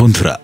বন্ধুরা,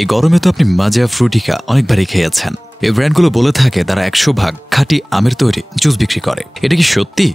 এই গরমে তো আপনি মাজা ফ্রুটিকা অনেকবারই খেয়েছেন। এই ব্র্যান্ডগুলো বলে থাকে, তারা একশো ভাগ খাঁটি আমের তৈরি জুস বিক্রি করে। এটা কি সত্যি?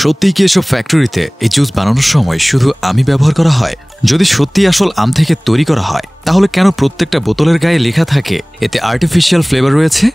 সত্যি কি এসব ফ্যাক্টরিতে এই জুস বানানোর সময় শুধু আমি ব্যবহার করা হয়? যদি সত্যি আসল আম থেকে তৈরি করা হয়, তাহলে কেন প্রত্যেকটা বোতলের গায়ে লেখা থাকে, এতে আর্টিফিশিয়াল ফ্লেভার রয়েছে?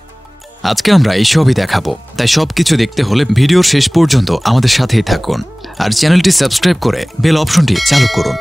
আজকে আমরা এই সবই দেখাবো। তাই সবকিছু দেখতে হলে ভিডিওর শেষ পর্যন্ত আমাদের সাথেই থাকুন। আর চ্যানেলটি সাবস্ক্রাইব করে বেল অপশনটি চালু করুন।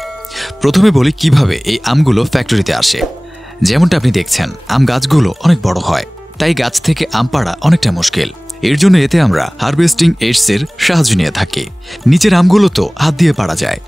প্রথমে বলি কীভাবে এই আমগুলো ফ্যাক্টরিতে আসে। যেমনটা আপনি দেখছেন, আম গাছগুলো অনেক বড় হয়, তাই গাছ থেকে আম পাড়া অনেকটা মুশকিল। এর জন্য এতে আমরা হারভেস্টিং এইডসের সাহায্য নিয়ে থাকি। নিচের আমগুলো তো হাত দিয়ে পাড়া যায়।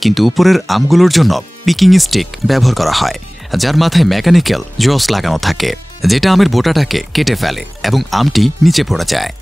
কিন্তু উপরের আমগুলোর জন্য পিকিং স্টিক ব্যবহার করা হয়, যার মাথায় মেকানিক্যাল জস লাগানো থাকে, যেটা আমের বোটাটাকে কেটে ফেলে এবং আমটি নিচে পড়ে যায়।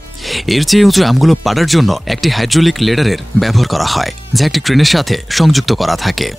এর চেয়ে উঁচু আমগুলো পাড়ার জন্য একটি হাইড্রোলিক লেডারের ব্যবহার করা হয়, যা একটি ট্রেনের সাথে সংযুক্ত করা থাকে।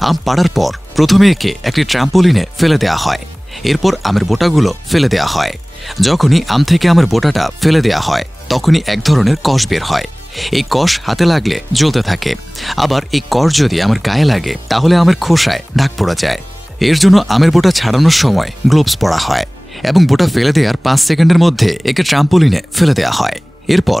আম পাড়ার পর প্রথমে একে একটি ট্রাম্পোলিনে ফেলে দেয়া হয়। এরপর আমের বোটাগুলো ফেলে দেয়া হয়। যখনই আম থেকে আমের বোটাটা ফেলে দেয়া হয়, তখনই এক ধরনের কষ বের হয়। এই কষ হাতে লাগলে জ্বলতে থাকে। আবার এই কষ যদি আমার গায়ে লাগে, তাহলে আমের খোসায় দাগ পড়ে যায়। এর জন্য আমের বোটা ছাড়ানোর সময় গ্লোভস পরা হয়। এবং বোটা ফেলে দেওয়ার পাঁচ সেকেন্ডের মধ্যে একে ট্রাম্পোলিনে ফেলে দেওয়া হয়। এরপর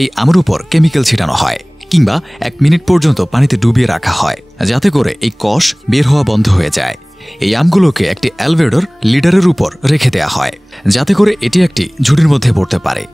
এই আমের উপর কেমিক্যাল ছিটানো হয়, কিংবা এক মিনিট পর্যন্ত পানিতে ডুবিয়ে রাখা হয়, যাতে করে এই কষ বের হওয়া বন্ধ হয়ে যায়। এই আমগুলোকে একটি অ্যালভেডর লিডারের উপর রেখে দেয়া হয়, যাতে করে এটি একটি ঝুড়ির মধ্যে পড়তে পারে।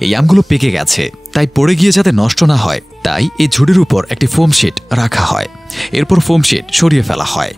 এই আমগুলো পেকে গেছে, তাই পড়ে গিয়ে যাতে নষ্ট না হয়, তাই এই ঝুড়ির উপর একটি ফোম শিট রাখা হয়। এরপর ফোম শিট সরিয়ে ফেলা হয়।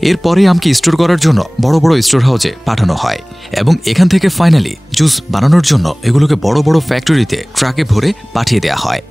এরপরে আমকে স্টোর করার জন্য বড় বড় স্টোর হাউজে পাঠানো হয় এবং এখান থেকে ফাইনালি জুস বানানোর জন্য এগুলোকে বড় বড় ফ্যাক্টরিতে ট্রাকে ভরে পাঠিয়ে দেওয়া হয়।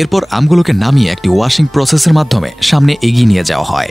এরপর আমগুলোকে নামিয়ে একটি ওয়াশিং প্রসেসের মাধ্যমে সামনে এগিয়ে নিয়ে যাওয়া হয়,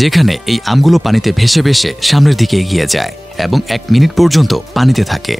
যেখানে এই আমগুলো পানিতে ভেসে ভেসে সামনের দিকে এগিয়ে যায় এবং এক মিনিট পর্যন্ত পানিতে থাকে।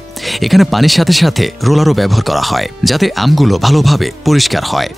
এখানে পানির সাথে সাথে রোলারও ব্যবহার করা হয়, যাতে আমগুলো ভালোভাবে পরিষ্কার হয়।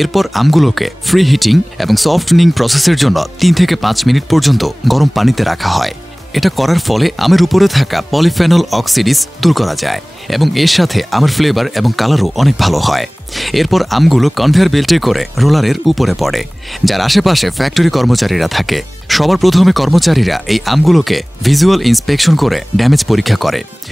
এরপর আমগুলোকে ফ্রি হিটিং এবং সফটনিং প্রসেসের জন্য তিন থেকে পাঁচ মিনিট পর্যন্ত গরম পানিতে রাখা হয়। এটা করার ফলে আমের উপরে থাকা পলিফেনল অক্সিডিস দূর করা যায় এবং এর সাথে আমের ফ্লেভার এবং কালারও অনেক ভালো হয়। এরপর আমগুলো কনভেয়ার বেল্টে করে রোলারের উপরে পড়ে, যার আশেপাশে ফ্যাক্টরি কর্মচারীরা থাকে। সবার প্রথমে কর্মচারীরা এই আমগুলোকে ভিজুয়াল ইন্সপেকশন করে ড্যামেজ পরীক্ষা করে।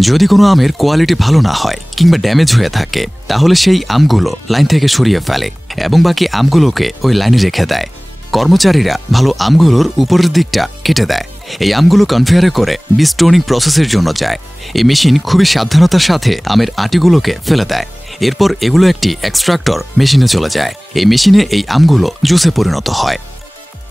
যদি কোনো আমের কোয়ালিটি ভালো না হয় কিংবা ড্যামেজ হয়ে থাকে, তাহলে সেই আমগুলো লাইন থেকে সরিয়ে ফেলে এবং বাকি আমগুলোকে ওই লাইনে রেখে দেয়। কর্মচারীরা ভালো আমগুলোর উপরের দিকটা কেটে দেয়। এই আমগুলো কনভেয়ারে করে বিস্টোনিং প্রসেসের জন্য যায়। এই মেশিন খুবই সাবধানতার সাথে আমের আটিগুলোকে ফেলে দেয়। এরপর এগুলো একটি এক্সট্রাক্টর মেশিনে চলে যায়। এই মেশিনে এই আমগুলো জুসে পরিণত হয়।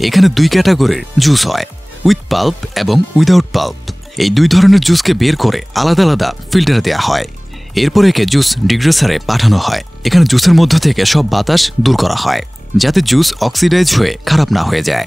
এখানে দুই ক্যাটাগরির জুস হয় উইথ পাল্প এবং উইদাউট পাল্প এই দুই ধরনের জুসকে বের করে আলাদা আলাদা ফিল্টারে দেওয়া হয়। এরপর একে জুস ডিগ্রেসারে পাঠানো হয়। এখানে জুসের মধ্য থেকে সব বাতাস দূর করা হয়। যাতে জুস অক্সিডাইজ হয়ে খারাপ না হয়ে যায়।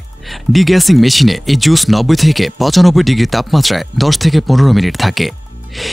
ডিগ্যাসিং মেশিনে এই জুস নব্বই থেকে পঁচানব্বই ডিগ্রি তাপমাত্রায় দশ থেকে পনেরো মিনিট থাকে।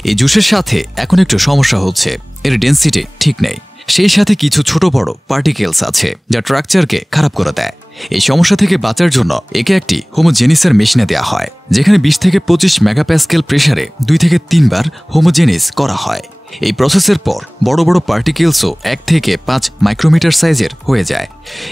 এই জুসের সাথে এখন একটু সমস্যা হচ্ছে, এর ডেন্সিটি ঠিক নেই। সেই সাথে কিছু ছোট বড় পার্টিকেলস আছে, যা ট্রাকচারকে খারাপ করে দেয়। এই সমস্যা থেকে বাঁচার জন্য একে একটি হোমোজেনিসের মেশিনে দেওয়া হয়, যেখানে বিশ থেকে পঁচিশ মেগাপ্যাসকেল প্রেসারে দুই থেকে তিনবার হোমোজেনিস করা হয়। এই প্রসেসের পর বড় বড় পার্টিকেলসও এক থেকে পাঁচ মাইক্রোমিটার সাইজের হয়ে যায়।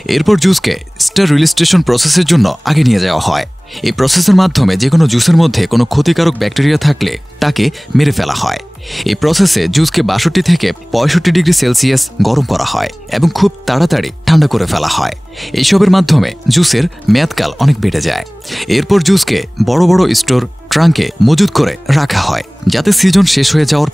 এরপর জুসকে স্টার রিলিস্টেশন প্রসেসের জন্য আগে নিয়ে যাওয়া হয়। এই প্রসেসের মাধ্যমে যে কোনো জুসের মধ্যে কোনো ক্ষতিকারক ব্যাকটেরিয়া থাকলে তাকে মেরে ফেলা হয়। এই প্রসেসে জুসকে বাষট্টি থেকে পঁয়ষট্টি ডিগ্রি সেলসিয়াস গরম করা হয় এবং খুব তাড়াতাড়ি ঠান্ডা করে ফেলা হয়। এইসবের মাধ্যমে জুসের মেয়াদকাল অনেক বেড়ে যায়। এরপর জুসকে বড় বড় স্টোর ট্রাঙ্কে মজুদ করে রাখা হয়, যাতে সিজন শেষ হয়ে যাওয়ার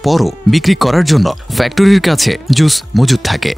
পরও বিক্রি করার জন্য ফ্যাক্টরির কাছে জুস মজুদ থাকে।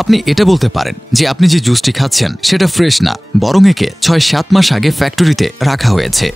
আপনি এটা বলতে পারেন যে আপনি যে জুসটি খাচ্ছেন, সেটা ফ্রেশ না, বরং একে ছয় সাত মাস আগে ফ্যাক্টরিতে রাখা হয়েছে।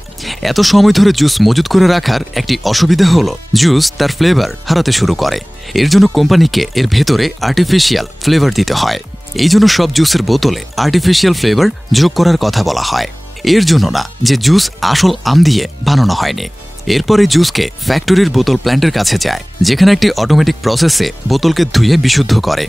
এত সময় ধরে জুস মজুদ করে রাখার একটি অসুবিধা হলো, জুস তার ফ্লেভার হারাতে শুরু করে। এর জন্য কোম্পানিকে এর ভেতরে আর্টিফিশিয়াল ফ্লেভার দিতে হয়। এই জন্য সব জুসের বোতলে আর্টিফিশিয়াল ফ্লেভার যোগ করার কথা বলা হয়। এর জন্য না, যে জুস আসল আম দিয়ে বানানো হয়নি। এরপরে জুসকে ফ্যাক্টরির বোতল প্ল্যান্টের কাছে যায়, যেখানে একটি অটোমেটিক প্রসেসে বোতলকে ধুয়ে বিশুদ্ধ করে।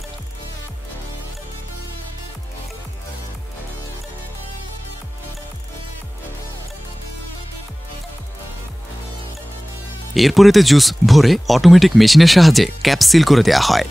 এরপরেতে জুস ভরে অটোমেটিক মেশিনের সাহায্যে ক্যাপসিল করে দেয়া হয়।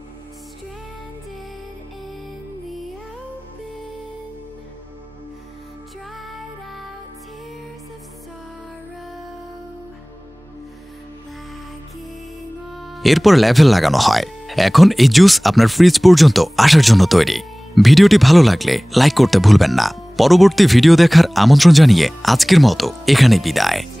এরপর লেভেল লাগানো হয়। এখন এই জুস আপনার ফ্রিজ পর্যন্ত আসার জন্য তৈরি। ভিডিওটি ভালো লাগলে লাইক করতে ভুলবেন না। পরবর্তী ভিডিও দেখার আমন্ত্রণ জানিয়ে আজকের মতো এখানে বিদায়।